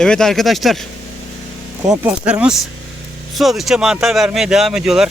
Evet arkadaşlar. Kompostlarımız suladıkça mantar vermeye devam ediyorlar.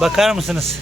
Bakar mısınız?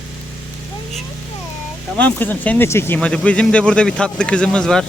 Tamam kızım seni de çekeyim hadi. Bizim de burada bir tatlı kızımız var.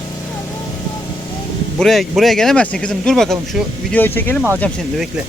Buraya buraya gelemezsin kızım. Dur bakalım şu videoyu çekelim alacağım seni de bekle.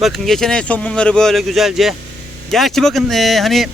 Bakın geçen en son bunları böyle güzelce. Gerçi bakın e, hani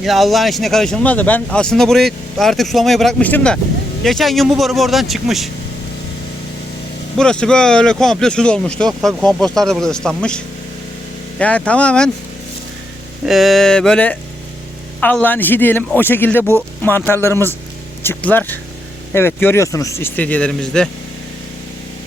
yine Allah'ın işine karışılmaz da ben aslında burayı artık sulamayı bırakmıştım da geçen gün bu boru oradan çıkmış. Burası böyle komple su dolmuştu. Tabii kompostlar da burada ıslanmış. Yani tamamen eee, böyle Allah'ın işi diyelim o şekilde bu mantarlarımız çıktılar. Evet görüyorsunuz istediyelerimizi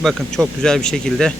Bakın çok güzel bir şekilde.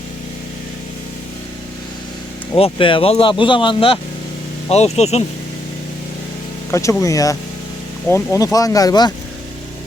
Oh be vallahi bu zamanda Ağustos'un kaçı bugün ya? 10 onu falan galiba.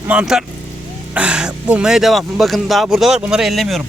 Mantar bulmaya devam. Bakın daha burada var. Bunları ellemiyorum.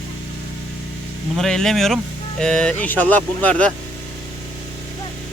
Bunları ellemiyorum. Ee, inşallah bunlar da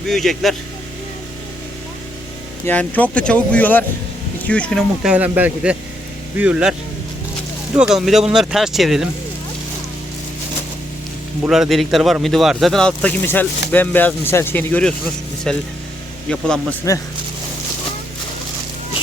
büyüyecekler. Yani çok da çabuk büyüyorlar. 2-3 güne muhtemelen belki de büyürler. Dur bakalım bir de bunları ters çevirelim. Buralarda delikler var mıydı? Var. Zaten alttaki misal bembeyaz misal şeyini görüyorsunuz. Misal yapılanmasını.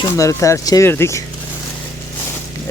Şunları ters çevirdik.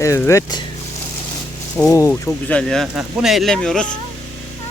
Evet. Oo çok güzel ya. Heh, bunu ellemiyoruz.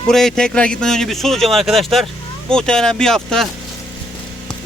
Burayı tekrar gitmeden önce bir sulayacağım arkadaşlar. Muhtemelen bir hafta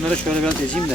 Bunları şöyle biraz ezeyim de.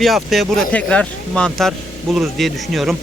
Bir haftaya burada tekrar mantar buluruz diye düşünüyorum.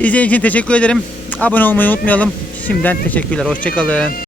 İzlediğiniz için teşekkür ederim. Abone olmayı unutmayalım. Şimdiden teşekkürler. Hoşçakalın.